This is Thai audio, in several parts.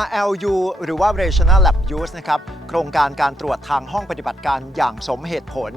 RLU หรือว่า Regional Lab Use นะครับ โครงการการตรวจทางห้องปฏิบัติการอย่างสมเหตุผล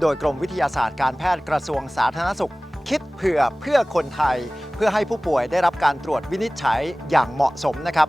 โดยกรมวิทยาศาสตร์การแพทย์กระทรวงสาธารณสุข คิดเผื่อเพื่อคนไทย เพื่อให้ผู้ป่วยได้รับการตรวจวินิจฉัยอย่างเหมาะสมนะครับ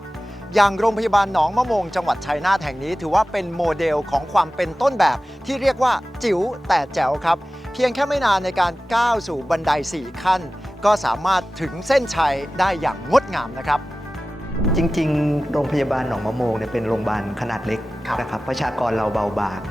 อย่างโรงพยาบาลหนองมะมงจังหวัดชัยนาทแห่งนี้ ถือว่าเป็นโมเดลของความเป็นต้นแบบที่เรียกว่าจิ๋วแต่แจ๋วครับ เพียงแค่ไม่นานในการก้าวสู่บันได4ขั้น ก็สามารถถึงเส้นชัยได้อย่างงดงามนะครับ จริง ๆ โรงพยาบาลหนองมะโมงเนี่ยเป็นโรงพยาบาลขนาดเล็กครับนะครับประชากรเราเบาบาง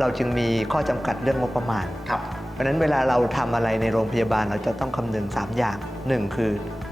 เราจึงมีข้อจำกัดเรื่องงบประมาณครับเพราะฉะนั้นเวลาเราทำอะไรในโรงพยาบาลเราจะต้องคำนึง 3 อย่าง 1 คือ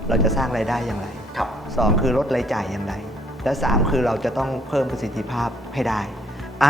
เราจะสร้างรายได้อย่างไรครับ2คือลดรายจ่ายอย่างไร และ 3 คือเราจะต้องเพิ่มประสิทธิภาพให้ได้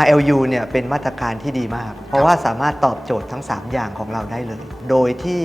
RLU เนี่ยเป็นมาตรการที่ดีมาก เพราะว่าสามารถตอบโจทย์ทั้ง 3 อย่างของเราได้เลย โดยที่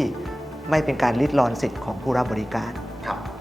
ไม่เป็นการลิดรอนสิทธิ์ของผู้รับบริการครับ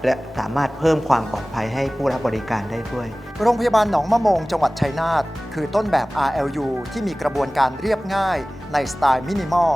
และสามารถเพิ่มความปลอดภัยให้ผู้รับบริการได้ด้วย โรงพยาบาลหนองมะมงจังหวัดชัยนาทคือต้นแบบ RLU ที่มีกระบวนการเรียบง่ายในสไตล์มินิมอล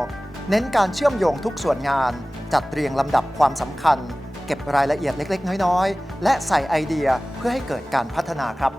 เน้นการเชื่อมโยงทุกส่วนงาน จัดเรียงลำดับความสำคัญ เก็บรายละเอียดเล็ก ๆ น้อย ๆ และใส่ไอเดียเพื่อให้เกิดการพัฒนาครับ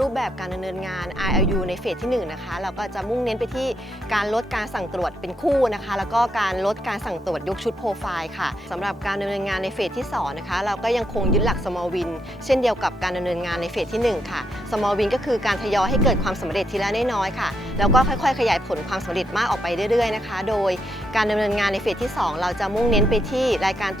รูปแบบการดำเนินงาน ILU ในเฟสที่ 1 นะคะ เราก็จะมุ่งเน้นไปที่การลดการสั่งตรวจเป็นคู่นะคะ แล้วก็การลดการสั่งตรวจยกชุดโปรไฟล์ค่ะสำหรับการดำเนินงานในเฟสที่ 2 นะคะ เราก็ยังคงยึดหลัก small win เช่นเดียวกับการดำเนินงานในเฟสที่ 1 ค่ะ small win ก็คือการทยอยให้เกิดความสำเร็จทีละน้อยๆค่ะ แล้วก็ค่อยๆ ขยายผลความสำเร็จมากออกไปเรื่อยๆนะคะ โดยการดำเนินงานในเฟสที่ 2 เราจะมุ่งเน้นไปที่รายการต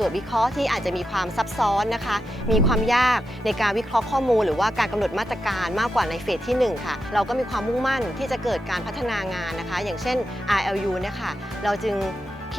รวจวิเคราะห์ที่อาจจะมีความซับซ้อนนะคะ มีความยากในการวิเคราะห์ข้อมูล หรือว่าการกำหนดมาตรการมากกว่าในเฟสที่ 1 ค่ะ เราก็มีความมุ่งมั่นที่จะเกิดการพัฒนางานนะคะ อย่างเช่น RLU เนะคะเราจึง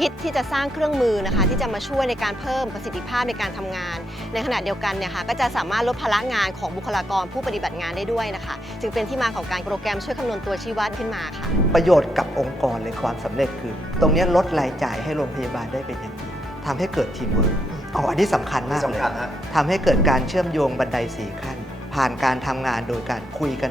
คิดที่จะสร้างเครื่องมือนะคะที่จะมาช่วยในการเพิ่มประสิทธิภาพในการทำงาน ในขณะเดียวกันเนี่ยค่ะก็จะสามารถลดภาระงานของบุคลากรผู้ปฏิบัติงานได้ด้วยนะคะ จึงเป็นที่มาของการโปรแกรมช่วยคำนวณตัวชี้วัดขึ้นมาค่ะ ประโยชน์กับองค์กรเลยความสำเร็จคือ ตรงเนี้ยลดรายจ่ายให้โรงพยาบาลได้เป็นอย่างดีทำให้เกิดทีมเวิร์กอ๋ออันนี้สำคัญมากเลยสำคัญฮะทำให้เกิดการเชื่อมโยงบันไดสี่ขั้น ผ่านการทำงานโดยการคุยกัน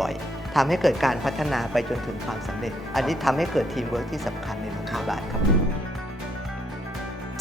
บ่อยๆทำให้เกิดการพัฒนาไปจนถึงความสำเร็จ อันนี้ทำให้เกิดทีมเวิร์กที่สำคัญในโรงพยาบาลครับ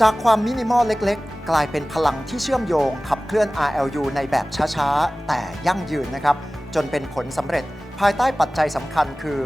จากความมินิมอลเล็กๆ กลายเป็นพลังที่เชื่อมโยงขับเคลื่อน RLU ในแบบช้าๆ แต่ยั่งยืนนะครับ จนเป็นผลสำเร็จ ภายใต้ปัจจัยสำคัญคือ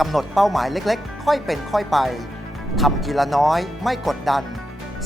กำหนดเป้าหมายเล็กๆ ค่อยเป็นค่อยไปทำทีละน้อยไม่กดดัน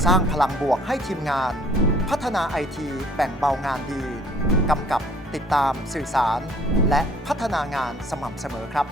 สร้างพลังบวกให้ทีมงาน พัฒนาไอทีแบ่งเบางานดี กำกับติดตามสื่อสาร และพัฒนางานสม่ำเสมอครับ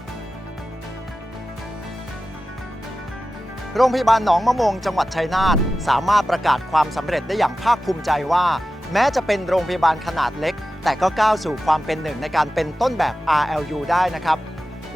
โรงพยาบาลหนองมะมงจังหวัดชัยนาทสามารถประกาศความสำเร็จได้อย่างภาคภูมิใจว่า แม้จะเป็นโรงพยาบาลขนาดเล็ก แต่ก็ก้าวสู่ความเป็นหนึ่งในการเป็นต้นแบบ RLU ได้นะครับ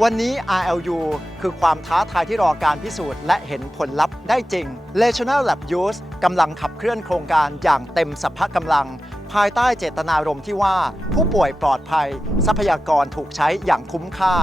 วันนี้ RLU คือความท้าทายที่รอการพิสูจน์และเห็นผลลัพธ์ได้จริง Regional Lab Use กำลังขับเคลื่อนโครงการอย่างเต็มสัพพะกำลัง ภายใต้เจตนารมณ์ที่ว่า ผู้ป่วยปลอดภัย ทรัพยากรถูกใช้อย่างคุ้มค่า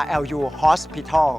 RLU Hospital